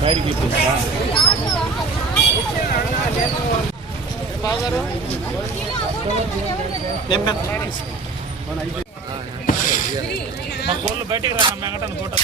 బయటికి మా కోళ్ళు బయటికి రా మెంగటని కోట.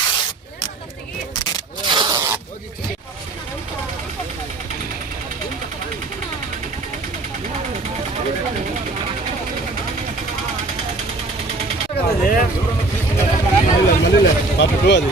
పప్పు అది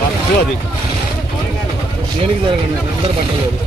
పప్పు అది దేనికి జరగండి అందరు పట్టలేదు.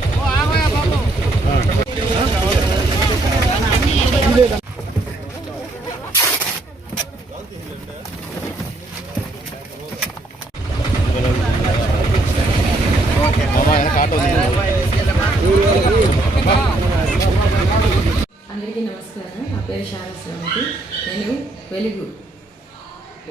అందరికీ నమస్కారం. నా పేరు శారస్వామి నేను వెలుగు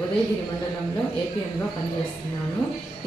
ఉదయగిరి మండలంలో ఏపీఎంలో పనిచేస్తున్నాను.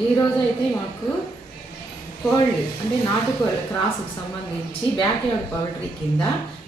ఈరోజు అయితే మాకు కోల్డ్ అంటే నాటుకోళ్ళ క్రాస్కు సంబంధించి బ్యాక్యార్డ్ పౌల్ట్రీ కింద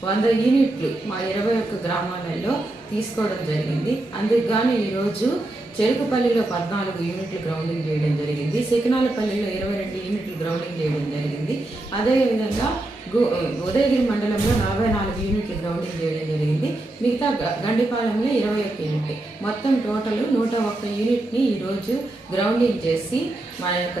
వంద యూనిట్లు మా ఇరవై ఒక్క గ్రామాలలో తీసుకోవడం జరిగింది. అందుకు గాను ఈరోజు చెరుకుపల్లిలో పద్నాలుగు యూనిట్లు గ్రౌండింగ్ చేయడం జరిగింది. సికనాలపల్లిలో ఇరవై రెండు యూనిట్లు గ్రౌండింగ్ చేయడం జరిగింది. అదేవిధంగా ఉదయగిరి మండలంలో నలభై నాలుగు యూనిట్లు గ్రౌండింగ్ చేయడం జరిగింది. మిగతా గ- గండిపాలెంలో ఇరవై ఒక్క యూనిట్ మొత్తం టోటల్ నూట ఒక్క యూనిట్ని ఈరోజు గ్రౌండింగ్ చేసి మా యొక్క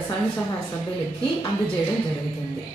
సంఘ సహాయ సభ్యులకి అందజేయడం జరుగుతుంది.